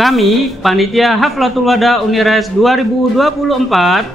Kami, Panitia Haflatul Wada Unires 2024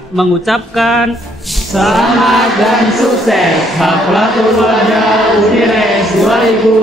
mengucapkan Selamat dan sukses Haflatul Wada Unires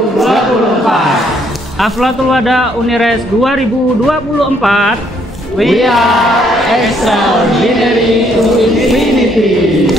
2024. Haflatul Wada Unires 2024 We are extraordinary to infinity.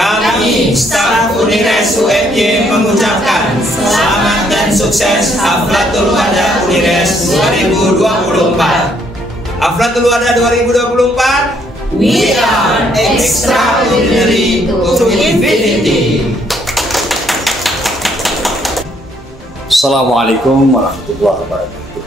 Kami, staf Unires UMY mengucapkan selamat dan sukses Haflatul Wada Unires 2024. Haflatul Wada 2024, We are extraordinary to infinity. Assalamualaikum warahmatullahi wabarakatuh.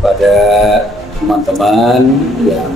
Pada teman-teman yang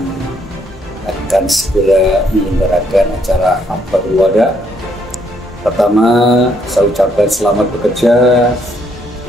akan segera menyelenggarakan acara Haflatul Wada, pertama saya ucapkan selamat bekerja,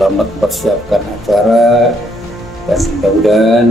selamat mempersiapkan acara, dan mudah-mudahan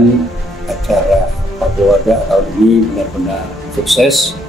acara Haflatul Wada tahun ini benar-benar sukses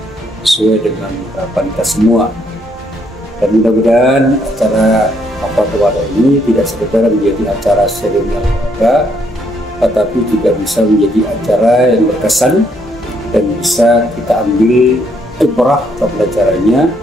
sesuai dengan harapan kita semua. Dan mudah-mudahan acara apa Wada ini tidak sekedar menjadi acara seremonial keluarga, tetapi juga bisa menjadi acara yang berkesan dan bisa kita ambil ibrah pembelajarannya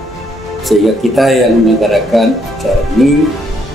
sehingga kita yang menyelenggarakan acara ini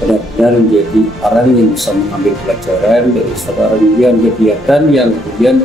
benar-benar menjadi orang yang bisa mengambil pelajaran dari serangkaian kegiatan yang kemudian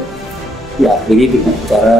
diakhiri dengan acara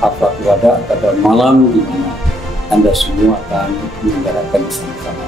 apa Wada pada malam di mana anda semua akan menyelenggarakan bersama-sama.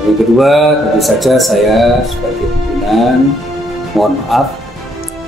Yang kedua, tentu saja saya sebagai pimpinan mohon maaf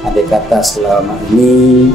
andai kata selama ini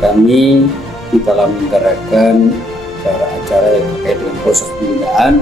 kami di dalam menyelenggarakan acara-acara yang terkait dengan proses pembinaan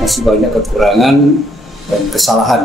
masih banyak kekurangan dan kesalahan.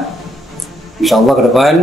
Insya Allah ke depan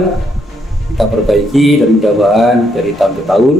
kita perbaiki dan mudah-mudahan dari tahun ke tahun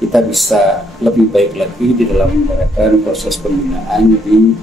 kita bisa lebih baik lagi di dalam menyelenggarakan proses pembinaan di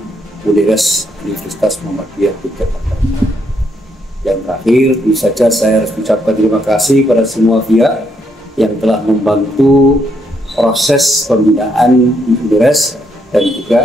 Unires Universitas Muhammadiyah Yogyakarta. Yang terakhir, tentu saja saya harus mengucapkan terima kasih kepada semua pihak yang telah membantu proses pembinaan di Unires dan juga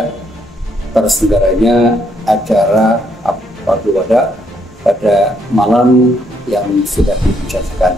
tersenggaranya acara Abdul Wada pada malam yang sudah direncanakan.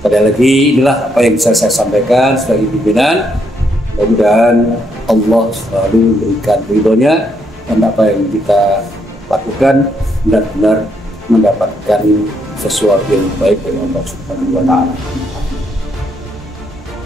Sekali lagi inilah apa yang bisa saya sampaikan sebagai pimpinan. Mudah-mudahan Allah selalu memberikan ridhonya dan apa yang kita lakukan benar-benar mendapatkan sesuatu yang baik dari Allah Subhanahu wa taala.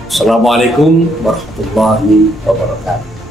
Assalamualaikum warahmatullahi wabarakatuh.